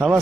На.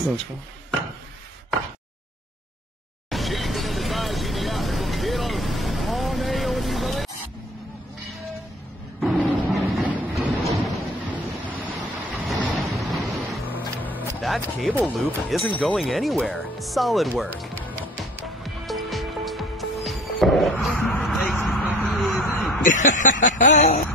That cable loop isn't going anywhere. Solid work.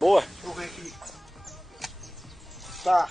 Boa. Tá.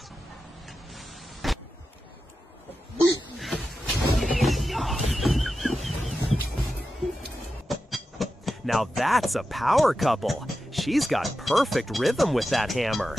That's a power couple. She's got perfect rhythm with that hammer.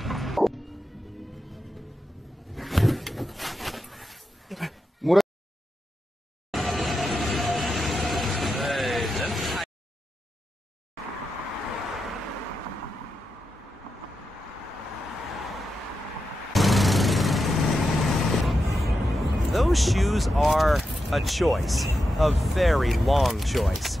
Those shoes are a choice, a very long choice.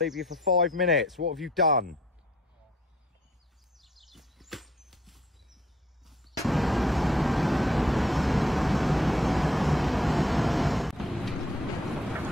Leave you for five minutes. What have you done?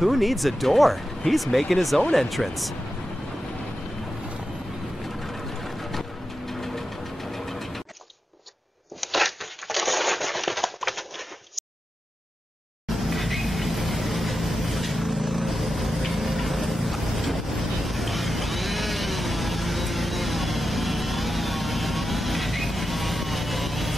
Who needs a door? He's making his own entrance.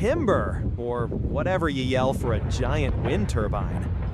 Timber, or whatever you yell for a giant wind turbine.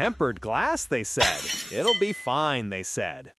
Tempered glass, they said. It'll be fine, they said.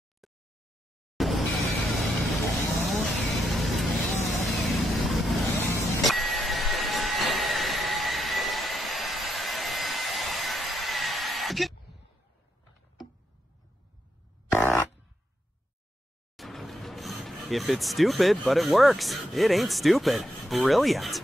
If it's stupid, but it works, it ain't stupid. Brilliant.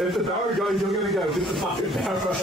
If the power goes, you're gonna go with the fucking power.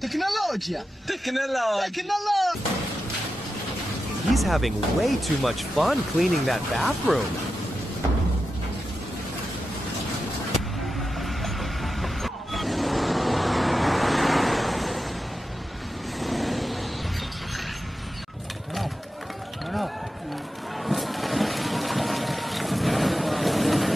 Tecnologia! Tecnologia! Tecnologia! He's having way too much fun cleaning that bathroom.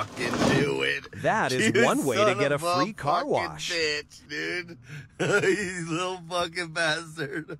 Fucking do it. That is You one way to get a of free car fucking wash. Bitch, dude. you little fucking bastard.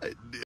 I knew-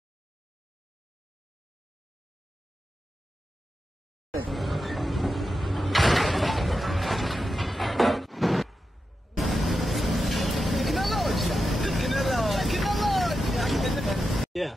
Yeah.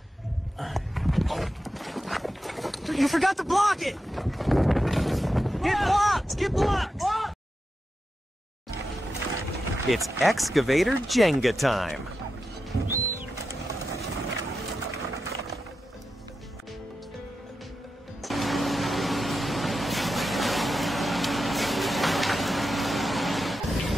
You forgot to block it! Get blocked! Get blocked! It's excavator Jenga time.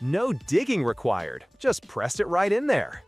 No digging required, just pressed it right in there.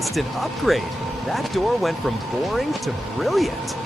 Instant upgrade. That door went from boring to brilliant.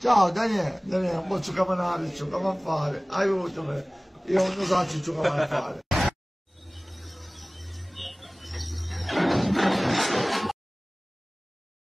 Ciao Daniele, Daniele, mo giocavo a giocavo a fare, aiutami, io non so se a fare.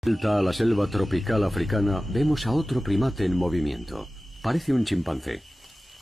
Vuelta a la selva tropical africana, vemos a otro primate en movimiento. Parece un chimpancé,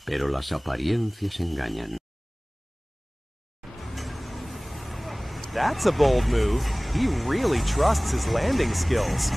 pero las apariencias engañan. That's a bold move. He really trusts his landing skills.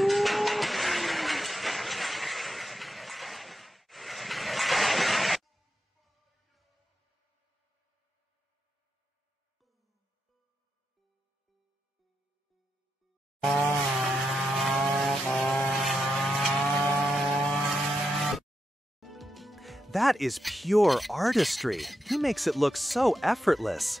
That is pure artistry. He makes it look so effortless.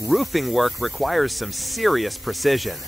Roofing work requires some serious precision.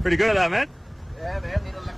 Pretty good at that, man. You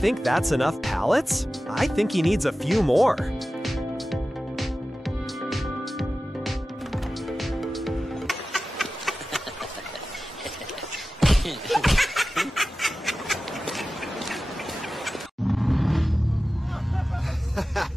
think that's enough pallets? I think he needs a few more.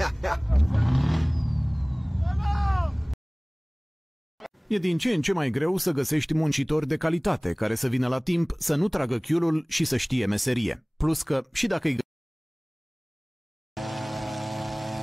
E din ce în ce mai greu să găsești muncitori de calitate care să vină la timp, să nu tragă chiulul și să știe meserie. Plus că și dacă îi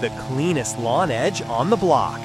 The cleanest lawn edge on the block.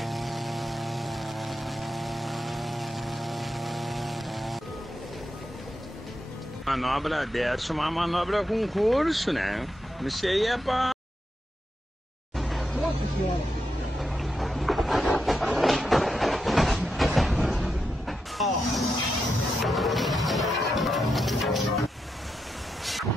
manobra dessa é uma manobra com curso, né? Isso aí é pra.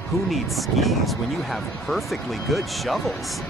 Who needs skis when you have perfectly good shovels?